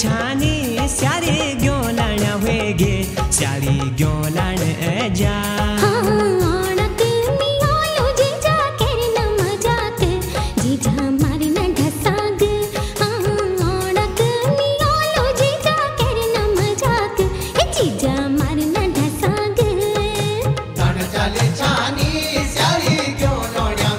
छानी सारी ग्यो सारी हुएगे स्यारी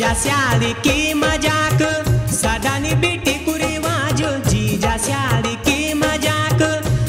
जीजा की मज़ाक, सदानी बेटी कुरिवाज जीजा स्यारी की मज़ाक,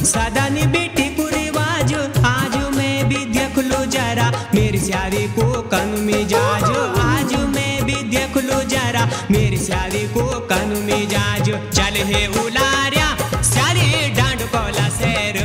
सदानी बेटी कुरिवाज, आज मैं भी देख लो जरा, मेरी स्यारी को कन मिजाज, आज मैं भी देख लो जरा, मेरी स्यारी को कन मिजाज, चल हे उलार्या स्यारी डांड कोला सैर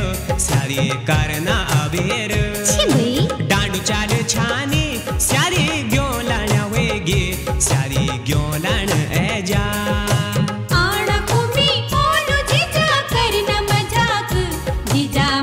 स्यारी करना अबेर।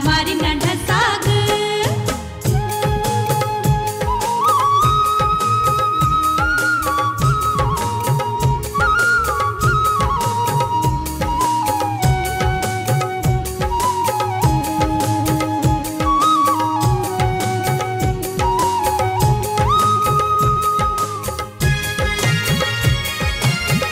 हमारी